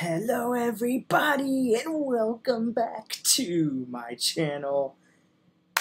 Hello everybody and welcome back to my channel.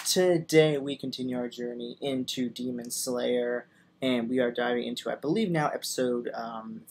Today we continue our journey into Demon Slayer and we are diving into I believe now episode um,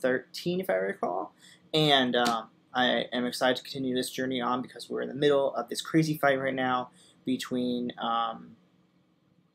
13 if I recall and um, I am excited to continue this journey on because we're in the middle of this crazy fight right now between um,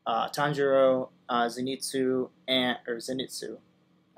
uh, Tanjiro, uh, Zenitsu, and or Zenitsu.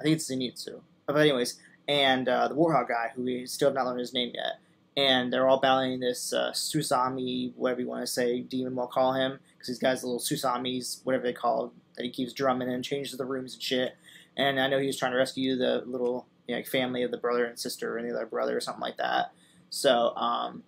I think it's Zenitsu. But anyways, and uh, the Warhawk guy, who we still have not learned his name yet. And they're all battling this uh, Susami, whatever you want to say, demon we'll call him, because these guys a little Susamis, whatever they call, that he keeps drumming and changes the rooms and shit. And I know he was trying to rescue the little you know, family of the brother and sister and the other brother or something like that. So um,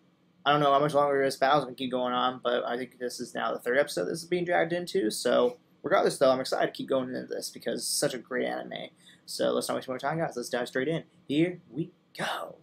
I don't know how much longer this battle's gonna keep going on, but I think this is now the third episode this is being dragged into. So regardless, though, I'm excited to keep going into this because it's such a great anime. So let's not waste more time, guys. Let's dive straight in. Here we go.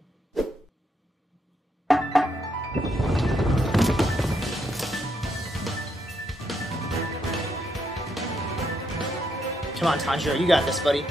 Come on, Tanjiro, you got this, buddy.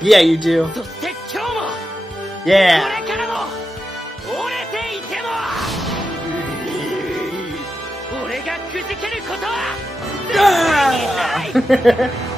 Yeah, you do. Yeah. ことは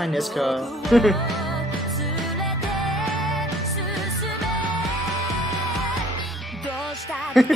Hi, Niska.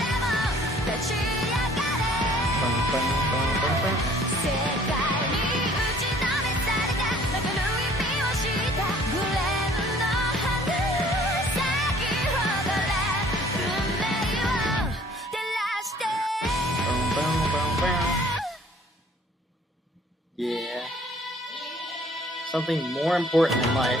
Something more important in life.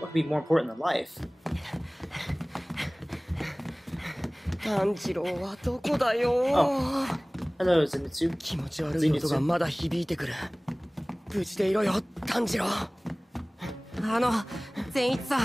What could be more important than life? 炭治郎はどこだよ Hello, Zenitsu. 気持ち悪い音がまだ響いてくる無事でいろよ炭治郎あの善一さ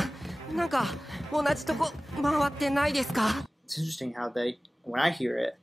んなんか同じとこ回ってないですか It's interesting how they, when I hear it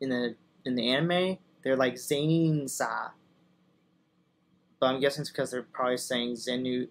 in the in the anime, they're like Zanin Sa. But I'm guessing it's because they're probably saying Zenu,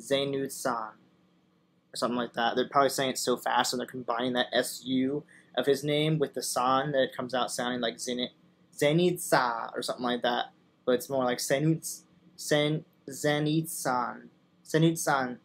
Zenu San, or something like that. They're probably saying it so fast, and they're combining that SU of his name with the San that it comes out sounding like Zenit, Zenitsa or something like that. But it's more like Senut, Sen, Zenitsan, Zenutsan.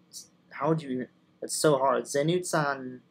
How would you even? It's so hard. Zenutsan.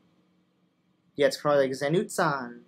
Yeah, it's probably like Zenutsan. And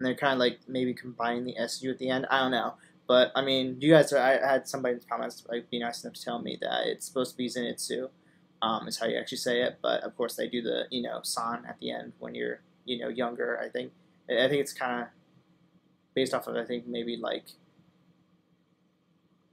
they're kind of like maybe combining the SU at the end. I don't know. But, I mean, you guys, I had somebody in the comments like be nice enough to tell me that it's supposed to be Zenitsu, um, is how you actually say it. But, of course, they do the, you know, san at the end when you're, you know, younger, I think. I think it's kind of based off of, I think, maybe like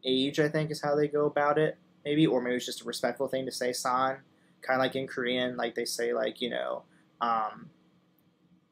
age, I think, is how they go about it, maybe. Or maybe it's just a respectful thing to say san. Kind of like in Korean, like they say, like, you know, um,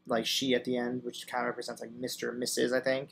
like she at the end, which kind of represents like Mr. and Mrs. I think.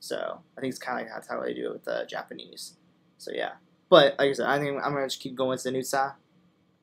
So I think it's kind of like that's how they do it with the Japanese. So yeah, but like I said, I think I'm gonna just keep going with Zenutsa.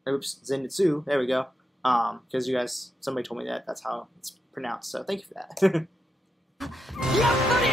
Oops, Zenitsu. There we go. Um, because you guys, somebody told me that that's how it's pronounced. So thank you for that. やっぱり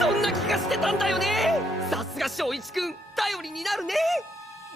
そんな気がしてたんだよねさすが翔一くん頼りになるね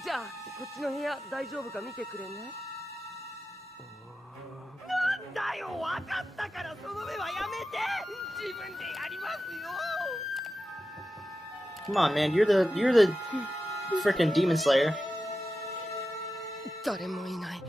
じゃあこっちの部屋大丈夫か見てくれない だよ分かったからその目はやめて自分でやりますよ Come on, man. You're the you're the freaking demon slayer. 誰もいない。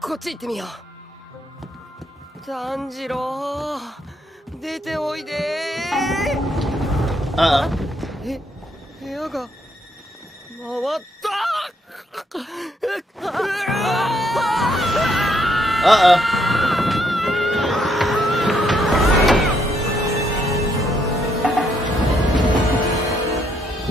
こっち行ってみよう。炭治郎、出ておいでああ。え、部屋が回った。うわ！oh. Uh oh. Oh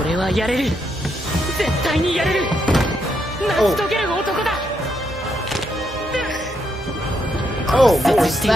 俺はやれる絶対にやれる成し遂げる男だ Oh, what 挫折 was していよ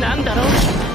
that?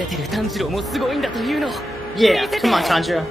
れてる炭治郎もすごいんだというのを Yeah, 見せて come on, Tanjiro.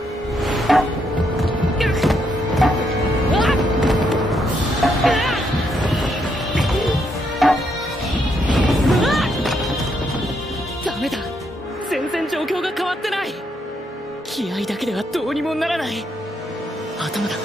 ダメだ全然状況が変わってない気合だけではどうにもならない頭だ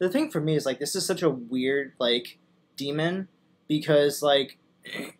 The thing for me is like this is such a weird like demon because like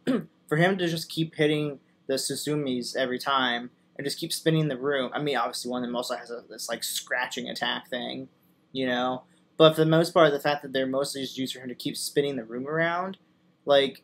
for him to just keep hitting the Suzumis every time and just keep spinning the room. I mean, obviously one of them also has a, this like scratching attack thing, you know. But for the most part, the fact that they're mostly just used for him to keep spinning the room around, like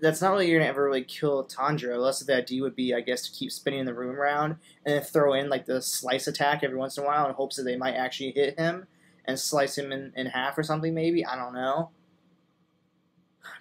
that's not really you're gonna ever really kill Tanjiro. Unless the idea would be, I guess, to keep spinning the room around and then throw in like the slice attack every once in a while in hopes that they might actually hit him and slice him in, in half or something. Maybe I don't know.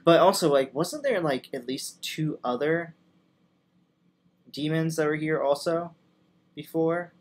But also, like, wasn't there like at least two other demons that were here also before?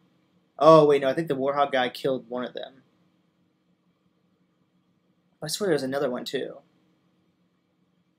Oh wait, no, I think the Warhog guy killed one of them. I swear there was another one too.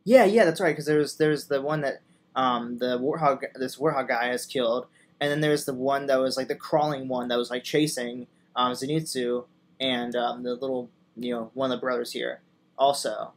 Yeah, yeah, that's right. Because there's there's the one that um the warthog this warthog guy has killed, and then there's the one that was like the crawling one that was like chasing um Zenitsu and um the little you know one of the brothers here also.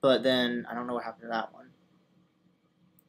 But then I don't know what happened to that one.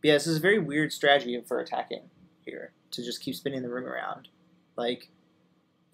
But yeah, this is a very weird strategy for attacking here to just keep spinning the room around, like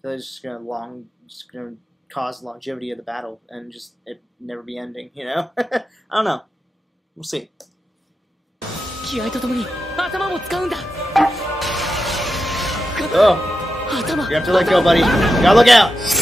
they're just gonna long, just gonna cause longevity of the battle and just it never be ending. You know, I don't know. We'll see. 気合とともに頭も使うんだ Oh, 頭 you have to let go, buddy. You gotta look out.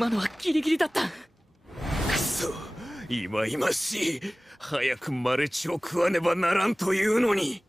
今のはギリギリだった。くそ。いまいましい。早くマレチを食わねばならんというのに。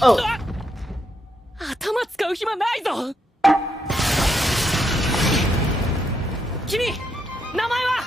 Oh, 頭使う暇ないぞ。君名前は？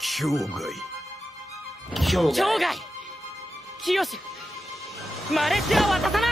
境外.場外。清マレチは渡さない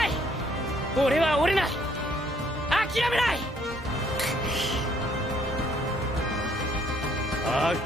俺は折れない諦めない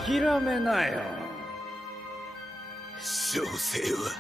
諦めなよ小生は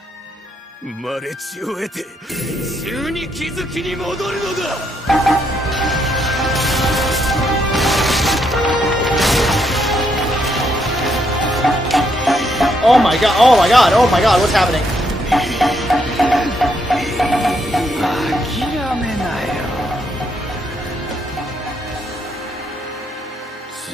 マレチを得て十二気づきに戻るのだ Oh my god! Oh my god! Oh my god! What's happening?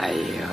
ないよ?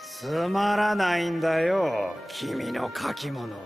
つまらないんだよ君の書き物は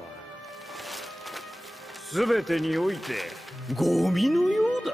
全てにおいてゴミのようだ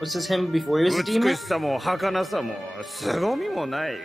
Was this him before he was a 美?しさも儚さも凄みもない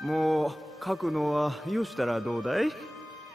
もう書くのはよしたらどうだい？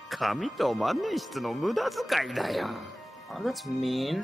紙と万年筆の無駄遣いだよ Oh.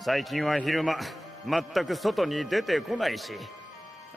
最近は昼間全く外に出てこないし。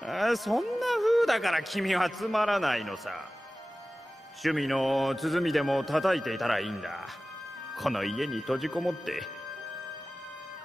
あそんな風だから君はつまらないのさ。趣味の鼓でも叩いていたらいいんだ。この家に閉じこもって。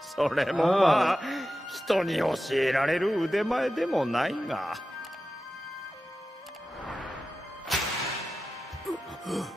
それもまあ。人に教えられる腕前でもないが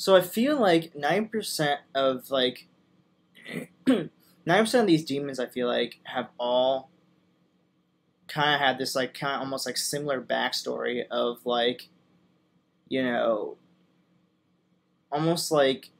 So I feel like nine percent of like nine percent of these demons, I feel like, have all kind of had this like kind of almost like similar backstory of like, you know, almost like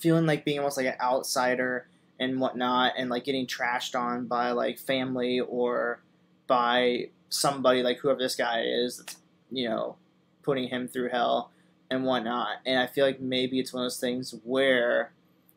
feeling like being almost like an outsider and whatnot, and like getting trashed on by like family or by somebody like whoever this guy is, that's, you know, putting him through hell and whatnot. And I feel like maybe it's one of those things where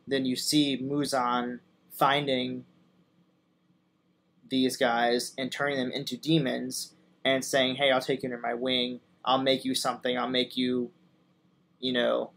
then you see Muzan finding these guys and turning them into demons and saying, "Hey, I'll take you under my wing. I'll make you something. I'll make you, you know,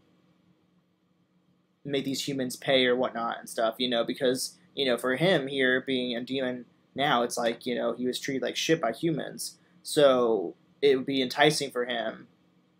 make these humans pay or whatnot and stuff." You know, because you know, for him here being a demon now, it's like you know he was treated like shit by humans, so it would be enticing for him.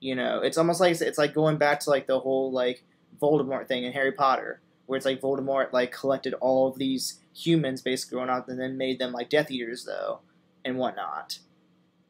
You know, it's almost like it's like going back to like the whole like Voldemort thing in Harry Potter, where it's like Voldemort like collected all of these humans basically growing up and then made them like Death Eaters though and whatnot,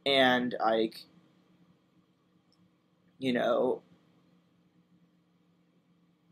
and like you know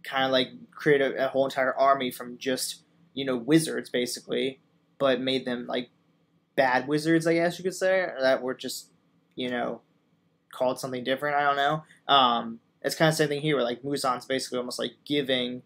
kind of like create a, a whole entire army from just you know wizards basically but made them like bad wizards, I guess you could say, that were just you know called something different. I don't know. Um, it's kind of the same thing here, where like Muzan's basically almost like giving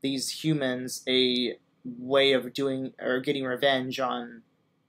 these humans a way of doing or getting revenge on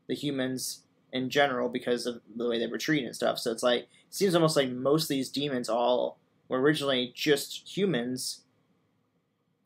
the humans in general because of the way they were treated and stuff. So it's like it seems almost like most of these demons all were originally just humans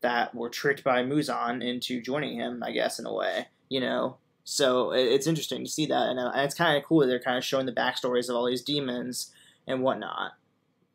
that were tricked by Muzan into joining him, I guess, in a way you know. So it's interesting to see that, and uh, it's kind of cool they're kind of showing the backstories of all these demons and whatnot.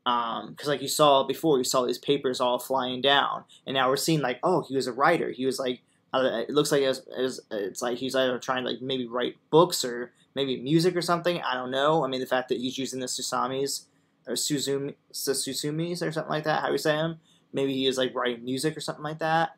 Because like you saw before, you saw these papers all flying down, and now we're seeing like, oh, he was a writer. He was like, uh, it looks like it's, it's, it's like he's either trying to like maybe write books or maybe music or something. I don't know. I mean, the fact that he's using the Susamis or Suzumi, Susumis or something like that. How you say him? Maybe he is like writing music or something like that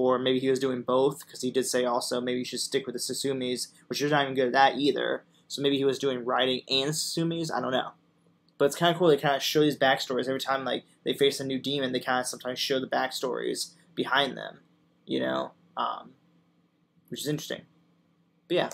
or maybe he was doing both because he did say also maybe you should stick with the Susumis, which you're not even good at that either. So maybe he was doing writing and Susumis. I don't know, but it's kind of cool. They kind of show these backstories every time like they face a new demon. They kind of sometimes show the backstories behind them, you know, um, which is interesting. But yeah,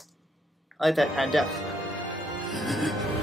I like that kind of depth.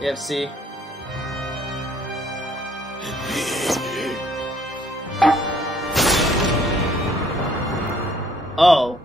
Yeah, see. Oh.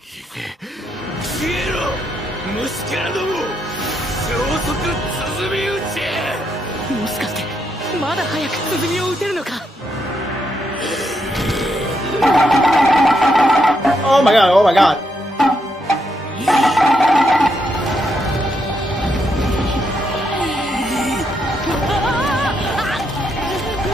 消えろ。虫けらども超速鼓打ちもしかしてまだ早く鼓を打てるのか。Oh my god, oh my god.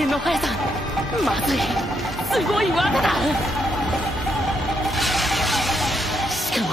転の速さまずいすごい技だしかも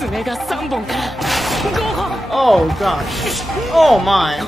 爪が3本から5本 Oh gosh. Oh my.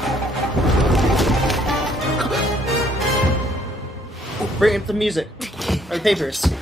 Bring up the music. Or the papers.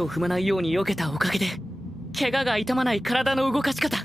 を踏まないように避けたおかげで怪我が痛まない体の動かし方。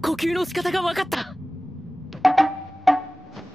呼吸の仕方が分かった。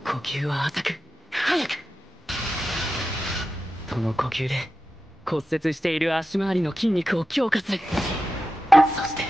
呼吸は浅く。早く。その呼吸で骨折している足回りの筋肉を強化する。そして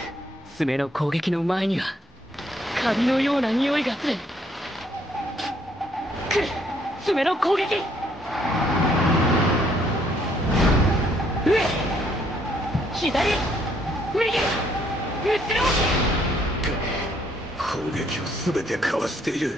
爪の攻撃の前にはカビのような匂いがする。来る。爪の攻撃。上。左。攻撃を全てかわしている。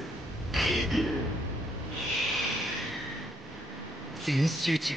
全集中。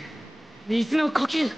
水の呼吸。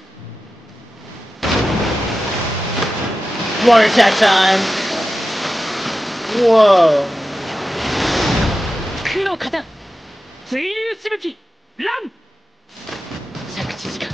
Water attack time. Whoa. を加担水流しぶき。ラン。着地時間。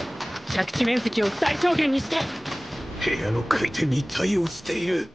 着地面積を最小限にして部屋の回転に対応している。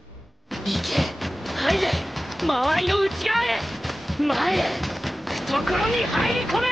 行け。入れ。周りの内側へ。前へ。懐に入り込め。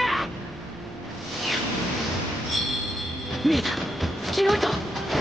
見えた。スキノイト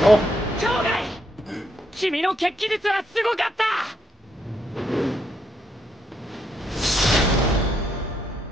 Oh, 場外。君の決起率はすごかった。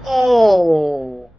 oh.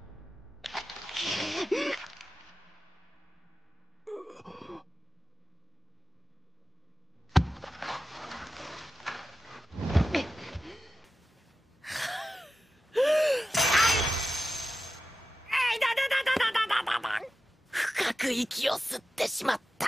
“深く息を吸ってしまった”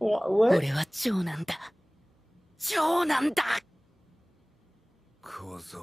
What? what? 俺は長男だ。長男だ。小僧。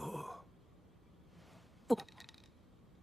お。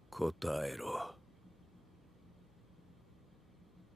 答えろ。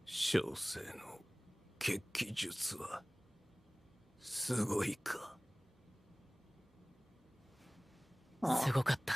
小生の決起術はすごいか.すごかった。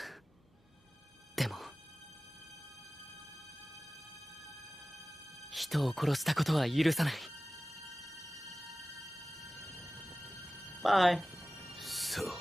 でも人を殺したことは許さない Bye. そうか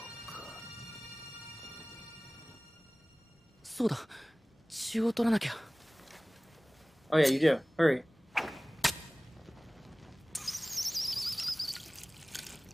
そうだ血を取らなきゃ Oh yeah, you do. Hurry.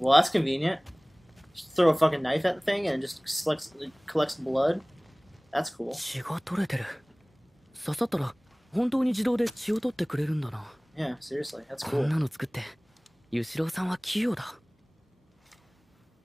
Well, that's convenient. Just throw a fucking knife at the thing and it just collects, it collects blood. That's cool. 血が取れてる刺さったら本当に自動で血を取ってくれるんだな Yeah, seriously, that's こん cool. なの作ってユシロウさんは器用だ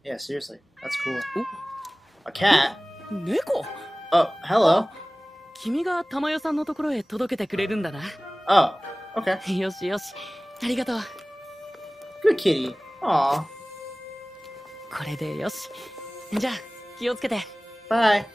Yeah, seriously, that's cool. A cat? 猫 Oh, hello. 君が玉代さんのところへ届けてくれるんだな Oh, okay. よしよしありがとう Good kitty. Aw. これでよしじゃあ気をつけて Bye.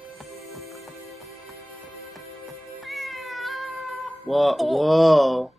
Whoa, whoa.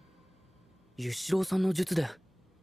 ユシロウさんの術で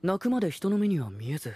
泣くまで人の目には見えず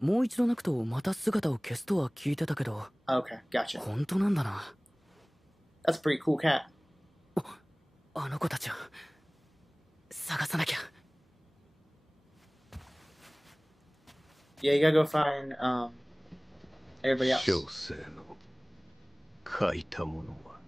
もう一度泣くとまた姿を消すとは聞いてたけど。Okay, gotcha. 本当なんだな。That's a pretty cool cat. あの子たちは探さなきゃ。Yeah, you gotta go find um everybody else. 小生の書いたものは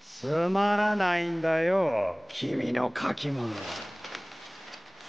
つまらないんだよ君の書き物は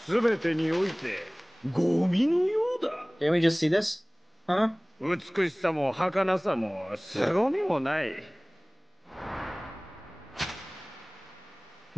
全てにおいてゴミのようだ Didn't we just see this? Huh? 美しさも儚さも凄みもない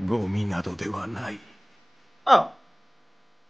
ゴミなどではない Oh,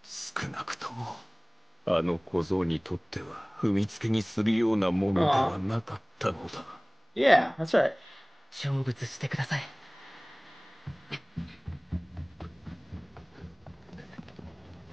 少なくともあの小僧にとっては踏みつけにするようなものではなかったのだ yeah, that's right. 成仏してください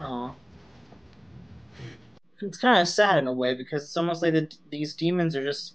Aw. It's kind of sad in a way because it's almost like the, these demons are just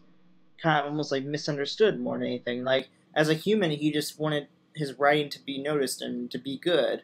kind of almost like misunderstood more than anything. Like, as a human, he just wanted his writing to be noticed and to be good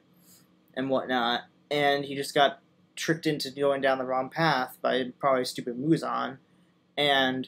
and whatnot. And he just got tricked into going down the wrong path by probably stupid Muzan and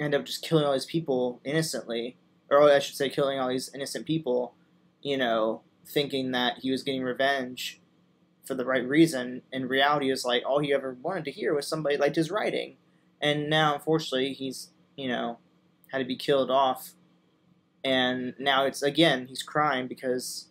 ended up just killing all these people innocently. Or I should say, killing all these innocent people, you know, thinking that he was getting revenge for the right reason. In reality, is like all he ever wanted to hear was somebody liked his writing, and now unfortunately he's you know had to be killed off, and now it's again he's crying because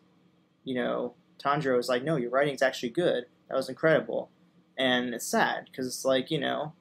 you know Tanjiro is like, no, your writing's actually good. That was incredible, and it's sad because it's like you know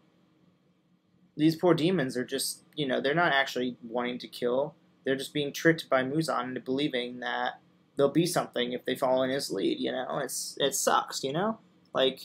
these poor demons are just you know they're not actually wanting to kill. They're just being tricked by Muzan into believing that they'll be something if they follow in his lead. You know, it's it sucks. You know, like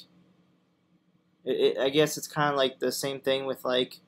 it, it, I guess it's kind of like the same thing with like,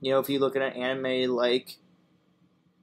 you know, if you look at an anime like,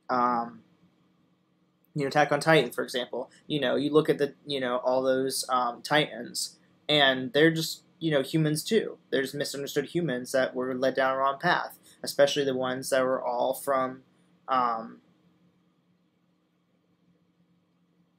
um, you know, Attack on Titan, for example. You know, you look at the you know all those um, Titans, and they're just you know humans too. They're just misunderstood humans that were led down a wrong path, especially the ones that were all from. Um,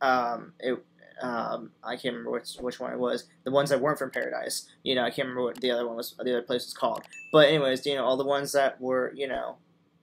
um, it, um, I can't remember which which one it was. The ones that weren't from Paradise. You know, I can't remember what the other one was. The other place was called. But anyways, you know, all the ones that were you know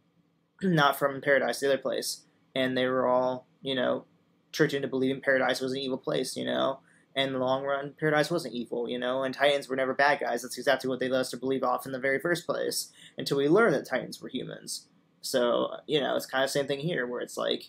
not from Paradise, the other place, and they were all you know tricked into believing Paradise was an evil place. You know. And in the long run, Paradise wasn't evil, you know, and Titans were never bad guys. That's exactly what they led us to believe off in the very first place, until we learned that Titans were humans. So, you know, it's kind of the same thing here, where it's like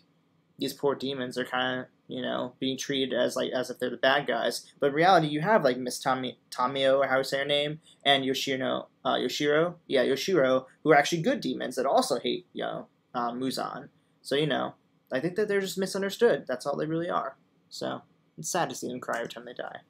these poor demons are kind of, you know, being treated as like as if they're the bad guys. But in reality, you have like Miss Tami, Tamio, or how you say her name, and Yoshino, uh, Yoshiro, yeah, Yoshiro, who are actually good demons that also hate, you know, um, Muzan. So, you know, I think that they're just misunderstood. That's all they really are. So, it's sad to see them cry every time they die.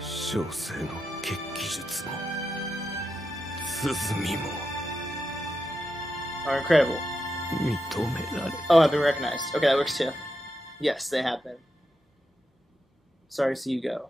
小生の血気術も鼓も Are incredible. Oh, I've been recognized. Okay, that works too. Yes, they have been. Sorry to see you go,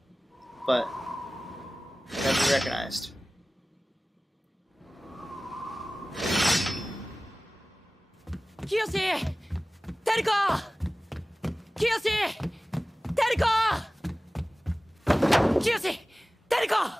but I've been recognized. Kiyoshi! Teruko! Kiyoshi! Teruko! Kiyoshi! Teruko!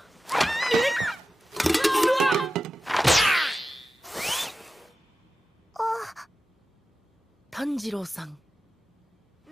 次郎さん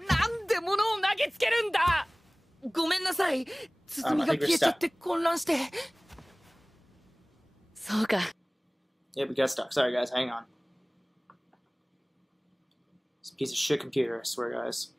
なんで物を投げつけるんだごめんなさい鼓が消えちゃって混乱してそうか Yeah, we got stuck. Sorry, guys. Hang on. This piece of shit computer, I swear, guys.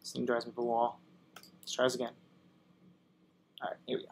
This thing drives me up a wall. Let's try this again. Alright, here we go.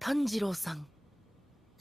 Tanjiro-san.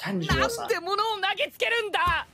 35歳なんて物を投げつけるんだ。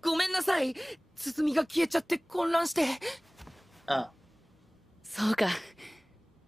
ごめんなさい。鼓が消えちゃって混乱して。あ。そうか。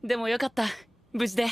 でもよかった。無事で。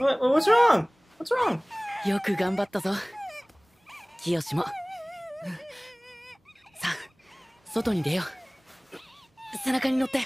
ももちろん。もちろん。よく頑張ったぞ。きよしも。さあ外に出よう。背中に乗って。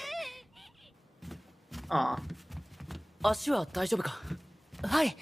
ああ。足は大丈夫かはい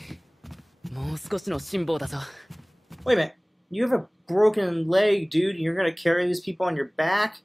もう少しの辛抱だぞ Wait a minute. You have a broken leg, dude, and you're gonna carry these people on your back?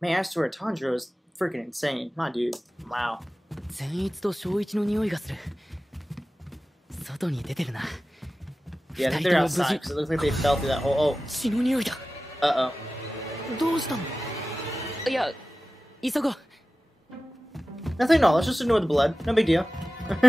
Man, I swear, Tanjiro is freaking insane. My dude. Wow. 善逸と小一の匂いがする外に出てるな Yeah, I think 二 they're outside 事 because it looks like they fell through that hole. 血の匂いだ Oh, uh oh. どうしたのいや急ごう Nothing at all. Let's just ignore the blood. No big deal.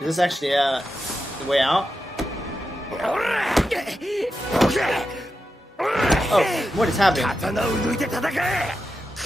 Is this actually uh, the way out? Oh, what is happening? 刀を抜いて戦え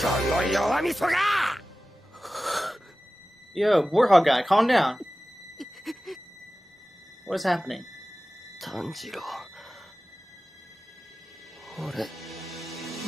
この弱みそが Yo, Warhog guy, calm down. What is happening? 炭治郎俺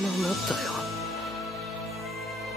守ったよ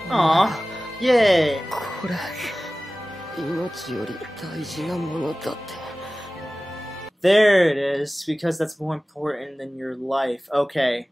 Aw, yay. これ命より大事なものだって There it is, because that's more important than your life. Okay,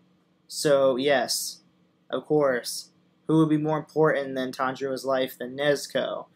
so yes, of course. Who would be more important than Tanjiro's life than Nezuko?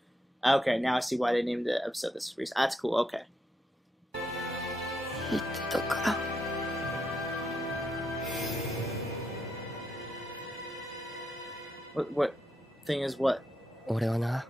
Okay, now I see why they named the episode this reason. That's cool, okay. 言ってたから What, what Thing is what? 俺はな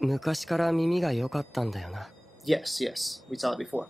昔から耳が良かったんだよな Yes, yes, we saw it before.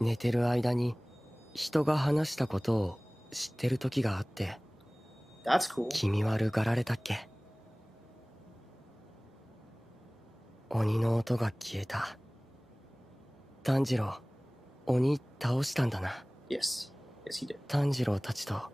寝てる間に人が話したことを知ってる時があって That's cool. 気味悪がられたっけ鬼の音が消えた炭治郎鬼倒したんだな Yes, yes, he did. 炭治郎たちと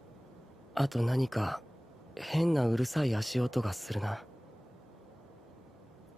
あと何か変なうるさい足音がするな。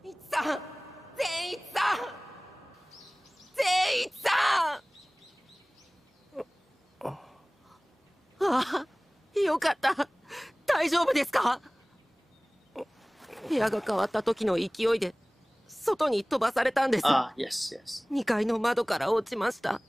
一さん善一さん善一さん。ああよかった。大丈夫ですか？部屋が変わった時の勢いで外に飛ばされたんです。Ah, yes, yes. 2階の窓から落ちました。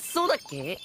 そうだっけ？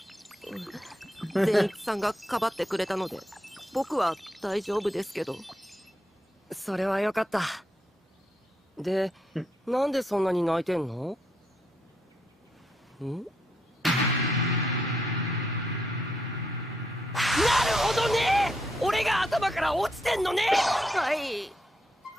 善一さんがかばってくれたので僕は大丈夫ですけど。それはよかった。でなんでそんなに泣いてんの？ん？なるほどね！俺が頭から落ちてんのね！はい。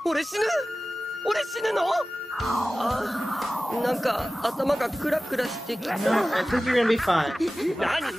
俺死ぬ！俺死ぬの？なんか頭がクラクラしてきた。何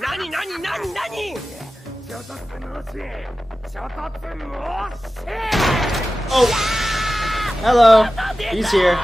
何何何何何 Oh! Hello! He's here!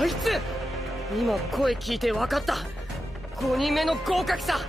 あいつ今声聞いてわかった5人目の合格さ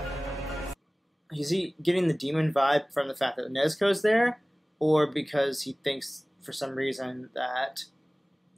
Is he getting the demon vibe from the fact that Nezuko's there? Or because he thinks, for some reason, that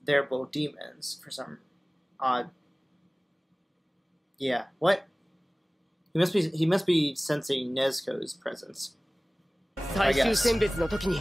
they're both demons? For some odd. Yeah, what? He must be he must be sensing Nezuko's presence. 最終選別の時に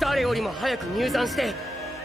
誰よりも早く入山して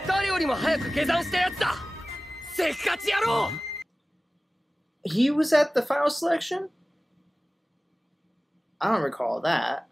誰よりも早く下山したやつだせっかち野郎 He was at the final selection? I don't recall that.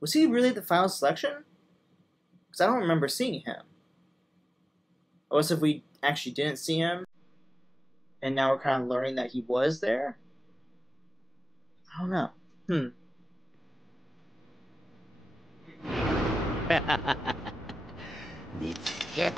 Was he really the final selection? Because I don't remember seeing him. Oh, Unless if we actually didn't see him, and now we're kind of learning that he was there? I don't know. Hmm. Get!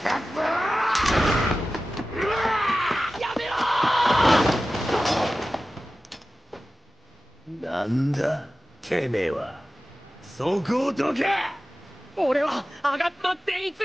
なんだ？てめえは。そこをどけ！俺は上がった善逸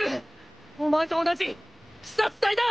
お前と同じ鬼殺隊だ！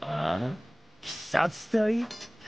ああ？鬼殺隊？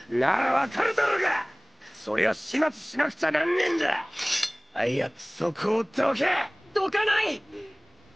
ならわかるだろうが！そりゃ始末しなくちゃなんねえんだ！あいやそこをどけ！どかない！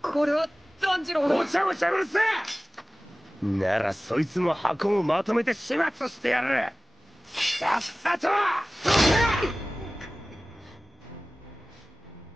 これは炭治郎のごちゃごちゃうるせ！えならそいつも箱をまとめて始末してやるさっさとど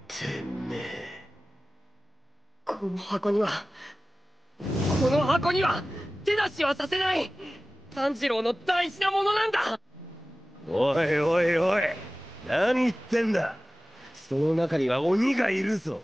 けてめえ。この箱にはこの箱には手出しはさせない。炭治郎の大事なものなんだ。おいおいおい何言ってんだ。その中には鬼がいるぞ。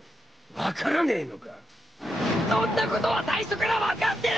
わからねえのか。そんなことは最初から分かってる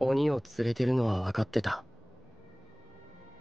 鬼を連れてるのは分かってた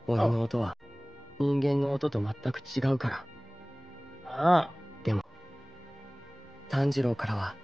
鬼の音は人間の音と全く違うから Ah. 炭治郎からは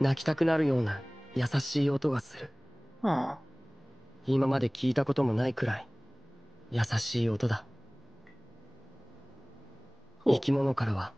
泣きたくなるような優しい音がする Aw. 今まで聞いたこともないくらい優しい音だ.生き物からは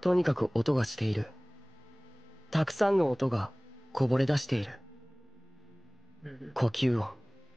とにかく音がしているたくさんの音がこぼれ出している Mhm. 呼吸音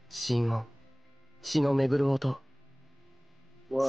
心音血の巡る音.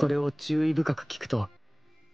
それを注意深く聞くと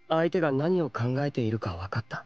相手が何を考えているか分かった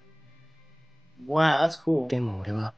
Wow, that's cool. でも俺は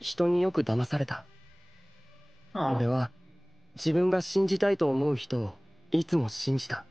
人によく騙された Aw. 俺は自分が信じたいと思う人をいつも信じた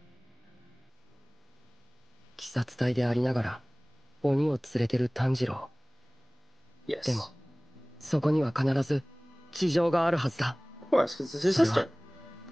鬼殺隊でありながら鬼を連れてる炭治郎 Yes. でもそこには必ず事情があるはずだ.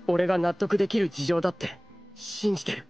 俺が納得できる事情だって信じてる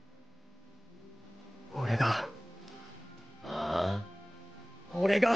俺があ俺が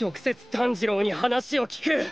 直接炭治郎に話を聞く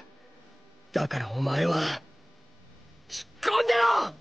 だからお前は引っ込んでろ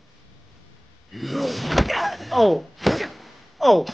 Oh. Oh.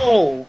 Oh.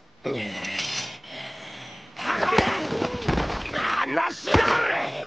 話しだれ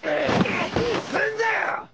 すんだよ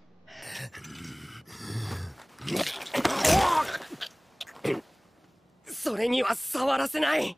それには触らせない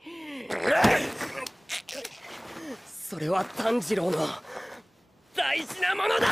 それは炭治郎の大事なものだ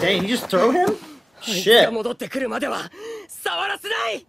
Dang, you just throw him? Shit. 戻ってくるまでは触らせない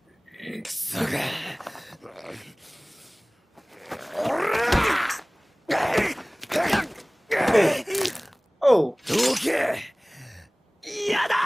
クソが Oh. どけ嫌だ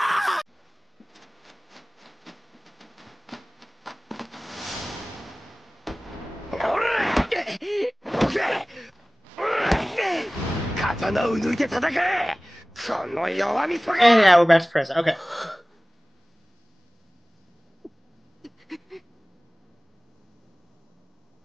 勝この弱みそ And が。Now we're back to present. Okay.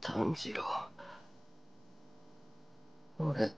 炭治郎俺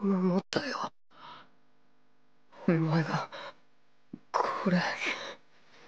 守ったよ。お前がこれ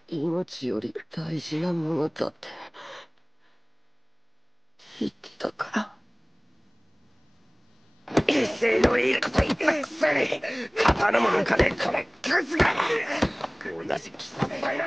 命より大事なものだって言ってたから。威 勢のいいこと言ったくせに刀も抜かねえこれクズが同じ貴様だな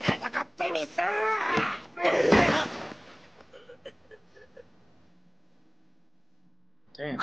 戦ってみせろ Damn.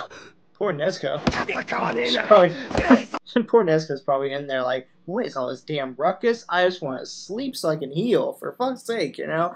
Poor Nezuko. 戦わねえな Probably, poor Nezuko's probably in there like, what is all this damn ruckus? I just want to sleep so I can heal, for fuck's sake, you know?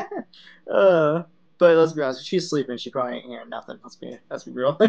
uh, but let's be honest, if she's sleeping, she probably ain't hearing nothing. Let's be, let's be real. ど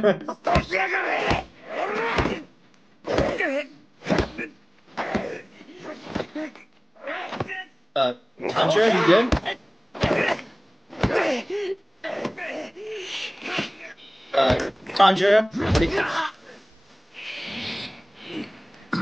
しやがれ uh, Tanjiro, you good? Uh, Tanjiro? What do you-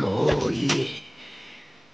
もういい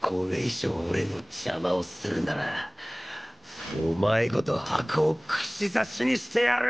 これ以上俺の邪魔をするなら お前ごと箱を串刺しにしてやる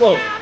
Whoa.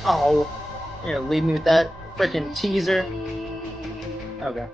Oh, you're gonna leave me with that freaking teaser? Okay.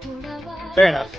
Fair enough.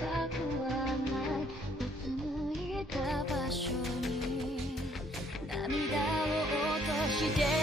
涙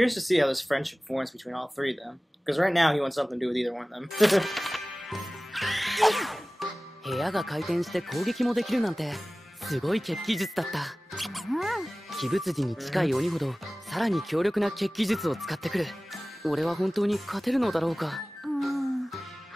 curious to see how this friendship forms between all three of them. Because right now he wants something to do with either one of them. 部屋が回転して攻撃もできるなんてすごい血気術だった鬼物児に近い鬼ほどさらに強力な血気術を使ってくる俺は本当に勝てるのだろうか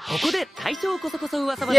ここで大将こそこそ噂話!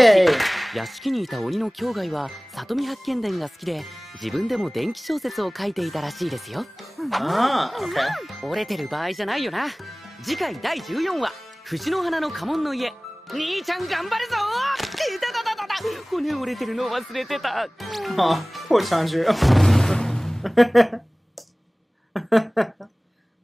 屋敷にいた鬼の境外は里見八犬伝が好きで自分でも電気小説を書いていたらしいですよ。ああ折れてる場合じゃないよな。次回第14話「藤の花の家紋の家」兄ちゃん頑張るぞ!いたたたたた骨折れてるの忘れてた。あポチャンジュ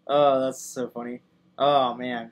Oh, that's so funny. Oh, man.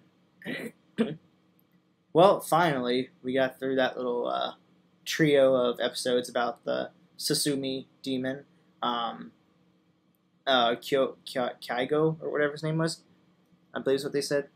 well, finally, we got through that little、uh, trio of episodes about the Tsuzumi demon. Um, uh, Kyo, Kyo, or whatever his name was. I believe is what they said.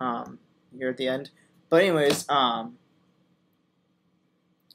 Um, here at the end. But anyways, um,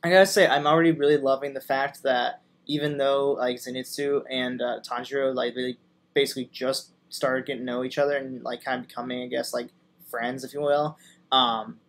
I gotta say, I'm already really loving the fact that even though like Zenitsu and uh, Tanjiro like really basically just started getting to know each other and like kind of becoming, I guess, like friends, if you will, um,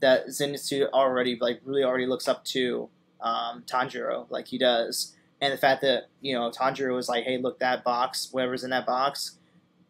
that Zenitsu already like really already looks up to um, Tanjiro like he does, and the fact that you know Tanjiro was like, hey, look that box, whatever's in that box,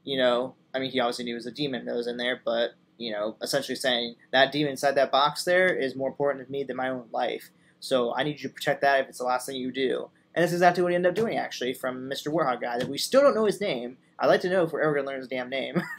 you know, I mean, he obviously knew it was a demon that was in there, but you know, essentially saying that demon inside that box there is more important to me than my own life. So I need you to protect that if it's the last thing you do. And that's exactly what he ended up doing, actually, from Mr. Warthog guy. That we still don't know his name. I'd like to know if we're ever gonna learn his damn name.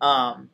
um,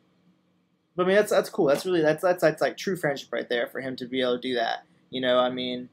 but I mean, that's that's cool. That's really that's that's that's like true friendship right there for him to be able to do that. You know, I mean,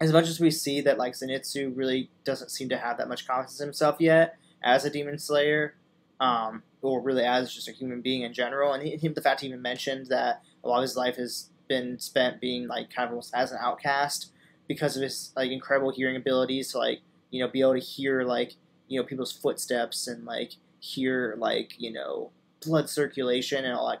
as much as we see that like Zenitsu really doesn't seem to have that much confidence in himself yet as a demon slayer, um, or really as just a human being in general, and he, the fact he even mentioned that a lot of his life has been spent being like kind of as an outcast because of his like incredible hearing abilities to like you know be able to hear like you know people's footsteps and like hear like you know blood circulation and all that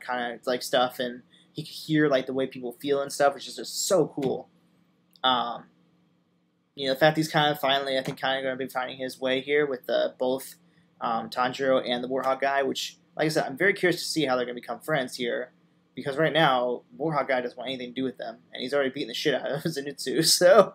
kind of like stuff and he could hear like the way people feel and stuff which is just so cool um you know the fact he's kind of finally i think kind of going to be finding his way here with the both um, tanjiro and the Warhawk guy which like i said i'm very curious to see how they're going to become friends here because right now Warhawk guy doesn't want anything to do with them and he's already beating the shit out of zenitsu so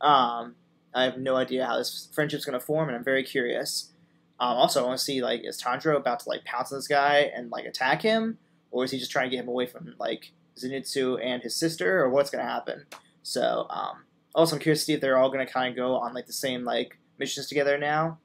um I have no idea how this friendship's going to form, and I'm very curious. Um, also, I want to see like is Tanjiro about to like pounce on this guy and like attack him, or is he just trying to get him away from like Zenitsu and his sister, or what's going to happen? So, um, also, I'm curious to see if they're all going to kind of go on like the same like missions together now,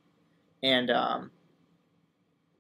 and um,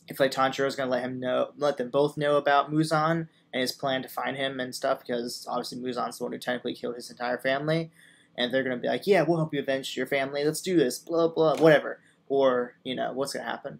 if like Tanjiro is going to let him know, let them both know about Muzan and his plan to find him and stuff, because obviously Muzan's the one who technically killed his entire family and they're gonna be like, "Yeah, we'll help you avenge your family. Let's do this." Blah blah, whatever. Or you know what's gonna happen.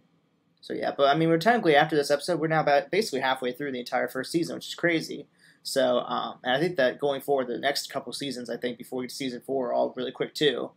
So yeah, but I mean, we're technically after this episode, we're now about basically halfway through the entire first season, which is crazy. So, um, and I think that going forward, the next couple seasons, I think before we get to season four, are all really quick too,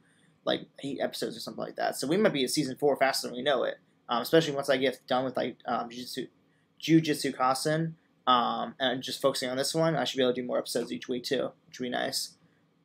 like eight episodes or something like that. So we might be at season four faster than we know it. Um, especially once I get done with like um, Jujutsu, Jujutsu Kaisen, um, and just focusing on this one, I should be able to do more episodes each week too, which would be nice.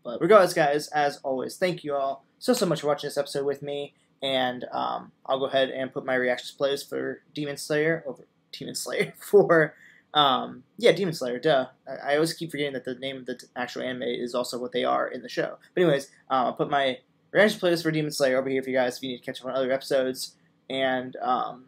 But regardless, guys, as always, thank you all so, so much for watching this episode with me. And um, I'll go ahead and put my reactions plays for Demon Slayer, over Demon Slayer, for, um, yeah, Demon Slayer, duh. I, I, always keep forgetting that the name of the actual anime is also what they are in the show. But anyways, um, I'll put my reaction plays for Demon Slayer over here for you guys if you need to catch up on other episodes. And, um,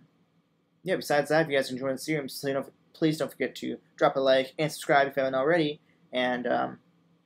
yeah, besides that, if you guys enjoyed the series, please don't, please don't forget to drop a like and subscribe if you haven't already. And um,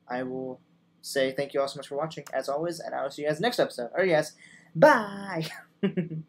I will say thank you all so much for watching, as always, and I will see you guys next episode. Alright, guys. Bye!